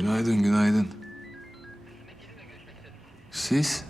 Günaydın, günaydın. Siz?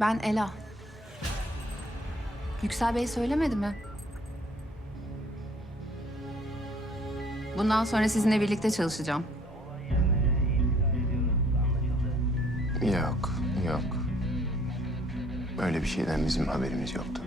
Ben Ela. Yüksel Bey söylemedi mi? Bundan sonra sizinle birlikte çalışacağım. Yok, yok. Öyle bir şeyden bizim haberimiz yoktu.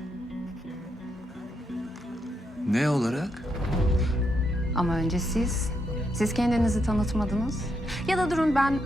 Ne olarak? Ama önce siz, siz kendinizi tanıtmadınız. Ya da durun ben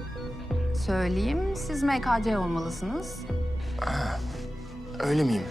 söyleyeyim, siz MKC olmalısınız. Öyle miyim?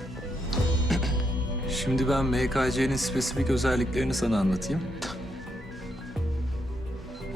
Şimdi ben MKC'nin spesifik özelliklerini sana anlatayım.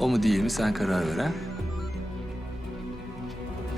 O mu değil mi sen karar ver ha?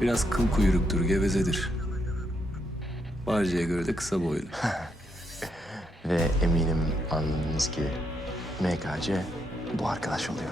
Biraz kıl kuyruktur, gevezedir. Barca'ya göre de kısa boylu. Ve eminim anladınız ki MKC bu arkadaş oluyor.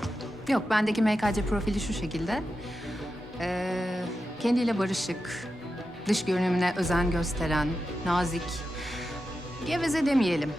Yok, bendeki MKC profili şu şekilde. Ee, kendiyle barışık, dış görünümüne özen gösteren, nazik, geveze demeyelim.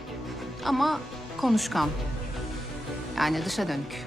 Ama konuşkan. Yani dışa dönük.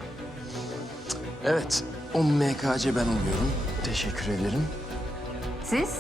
Evet, o MKC ben oluyorum. Teşekkür ederim. Siz?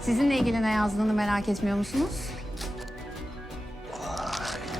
Sizinle ilgili ne yazdığını merak etmiyor musunuz?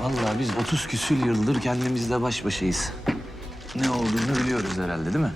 Vallahi biz 30 küsür yıldır kendimizle baş başayız. Ne olduğunu biliyoruz herhalde değil mi?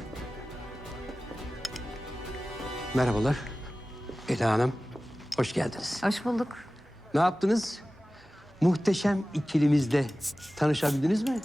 Merhabalar. Ela Hanım, hoş geldiniz. Hoş bulduk. Ne yaptınız? Muhteşem ikilimizle tanışabildiniz mi?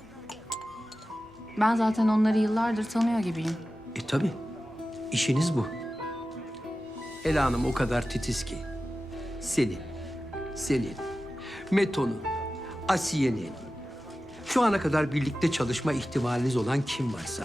Ben zaten onları yıllardır tanıyor gibiyim. E tabii. İşiniz bu. Ela Hanım o kadar titiz ki. Senin, senin, Meto'nun, Asiye'nin, şu ana kadar birlikte çalışma ihtimaliniz olan kim varsa,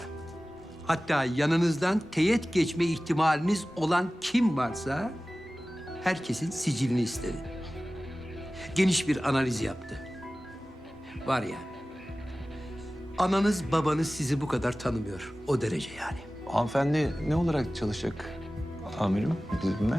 hatta yanınızdan teyit geçme ihtimaliniz olan kim varsa, herkesin sicilini isterim. Geniş bir analiz yaptı. Var ya, ananız babanız sizi bu kadar tanımıyor. O derece yani. Hanımefendi ne olarak çalışacak amirim bizimle?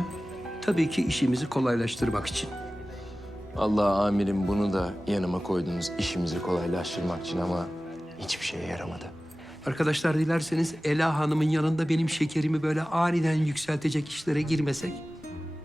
Tabii ki işimizi kolaylaştırmak için. Allah amirim bunu da yanıma koydunuz işimizi kolaylaştırmak için ama hiçbir şeye yaramadı. Arkadaşlar dilerseniz Ela Hanım'ın yanında benim şekerimi böyle aniden yükseltecek işlere girmesek.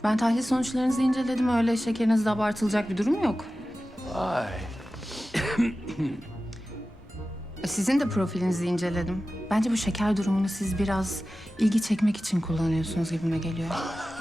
Ben tahlil sonuçlarınızı inceledim. Öyle şekerinizde abartılacak bir durum yok. Ay. E, Sizin de profilinizi inceledim. Bence bu şeker durumunu siz biraz ilgi çekmek için kullanıyorsunuz gibime geliyor.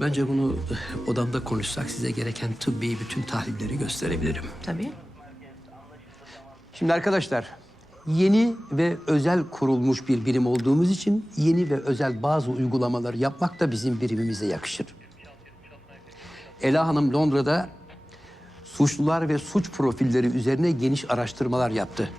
Bence bunu eh, odamda konuşsak size gereken tıbbi bütün tahlilleri gösterebilirim. Tabii. Şimdi arkadaşlar, yeni ve özel kurulmuş bir birim olduğumuz için yeni ve özel bazı uygulamalar yapmak da bizim birimimize yakışır. Ela Hanım Londra'da suçlular ve suç profilleri üzerine geniş araştırmalar yaptı.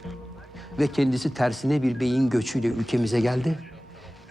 Ve kendisi tersine bir beyin göçüyle ülkemize geldi.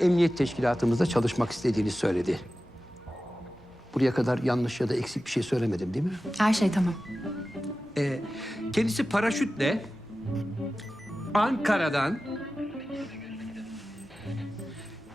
Emniyet teşkilatımızda çalışmak istediğini söyledi. Buraya kadar yanlış ya da eksik bir şey söylemedim değil mi? Her şey tamam. Ee, kendisi paraşütle Ankara'dan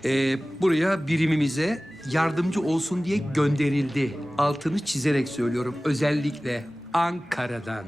ee, buraya birimimize yardımcı olsun diye gönderildi. Altını çizerek söylüyorum. Özellikle Ankara'dan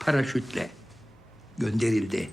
paraşütle gönderildi.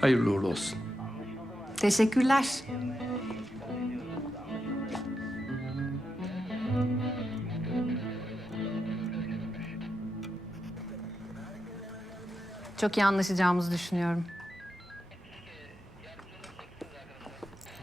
Hayırlı uğurlu olsun. Teşekkürler. Çok iyi anlaşacağımızı düşünüyorum.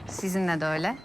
Sizinle de öyle.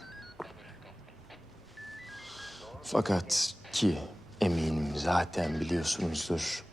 Fakat ki eminim zaten biliyorsunuzdur.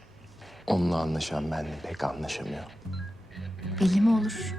Onunla anlaşan benimle pek anlaşamıyor. Belli mi olur?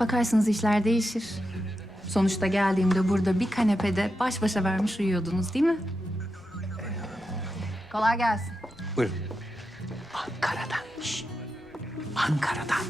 Bakarsınız işler değişir. Sonuçta geldiğimde burada bir kanepede baş başa vermiş uyuyordunuz değil mi? Kolay gelsin. Buyurun. Ankara'dan. Ankara'dan.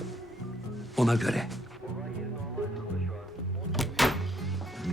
Ona göre.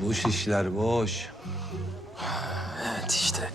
Boş işler boş. Evet işte.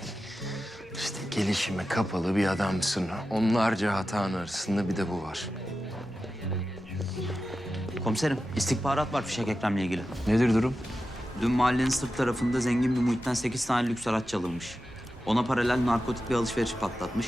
İşte gelişime kapalı bir adamsın. Onlarca hatanın arasında bir de bu var. Komiserim, istihbarat var fişek Ekrem'le ilgili. Nedir durum? Dün mahallenin sırt tarafında zengin bir muhitten 8 tane lüks araç çalınmış. Ona paralel narkotik bir alışveriş patlatmış.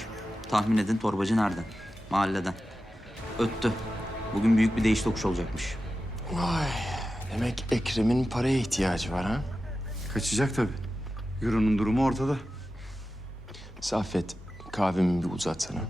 Tahmin edin torbacı nereden? Mahalleden. Öttü. Bugün büyük bir değiş tokuş olacakmış. Vay. Demek Ekrem'in paraya ihtiyacı var ha? Kaçacak tabii. Euro'nun durumu ortada. Saffet, kahvemi bir uzatsana.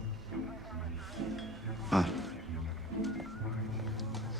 Al.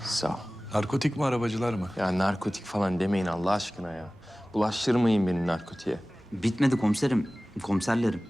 Sağ ol. Narkotik mi arabacılar mı? Ya narkotik falan demeyin Allah aşkına ya. Bulaştırmayın beni narkotiğe. Bitmedi komiserim, komiserlerim.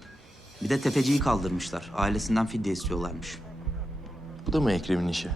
Bir de tefeciyi kaldırmışlar. Ailesinden fidye istiyorlarmış. Bu da mı Ekrem'in işi?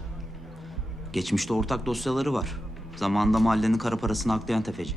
Geçmişte ortak dosyaları var. Zamanında mahallenin kara parasını aklayan tefeci.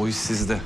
O iş sizde.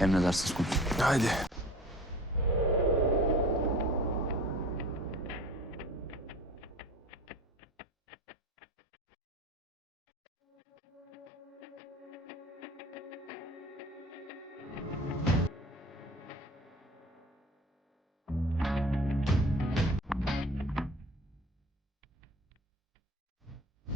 Emredersiniz komiserim. Haydi.